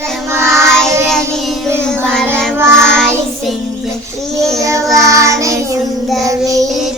வீரமாயிரனிது மலர்வாய் சென்று வீரவானை உந்த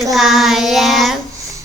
காய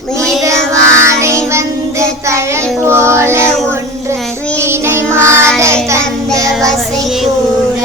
மிதவானை வந்த தழல் போல ஒன்று வீணை மாட தந்த வசை கூட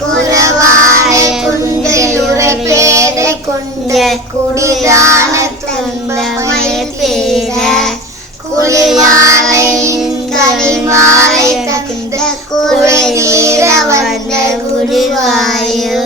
குறவானை குண்டில் கொண்ட மயில் பேர குளிமாலையின் கனிமாலை தகுந்த குறைதீர வந்த குடிவாயு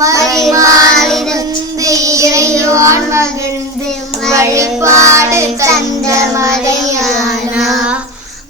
மறைமாலிருந்து இறையோன் மகிழ்ந்து வழிபாடு தந்த மறையானா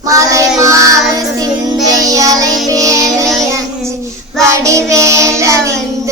மலைமாறு சிந்தை அலை வேலை அஞ்சு வடிவேல வந்த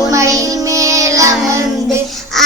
செம்பொன்மையில் மேலமர்ந்து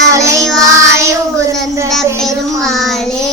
அலைவாயு உதந்த பெருமாளே.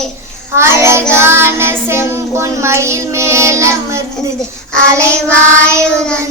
அழகான செம்பொன் மயில் மேலமர்ந்து அலைவாயுதந்த பெருமாளே